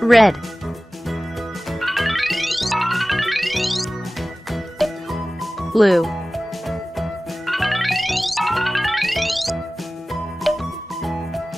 Red. Blue.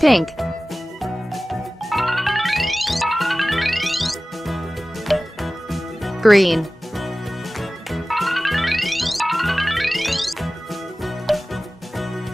Pink. Green.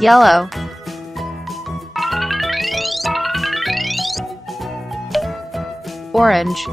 Yellow. Orange.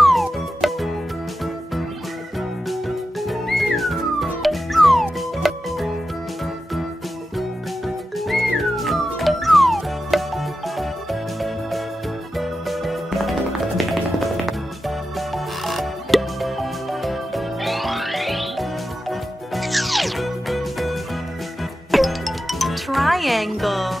Triangle.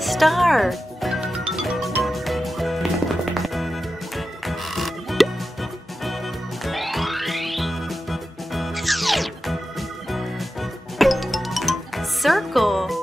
Star. Circle.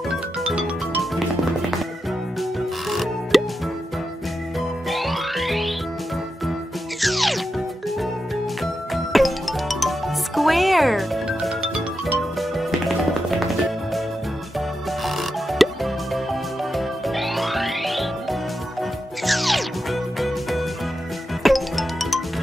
Square.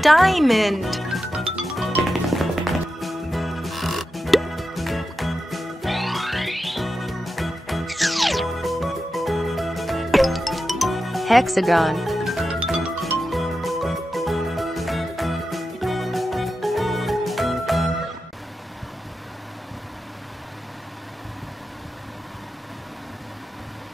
Diamond. Hexagon.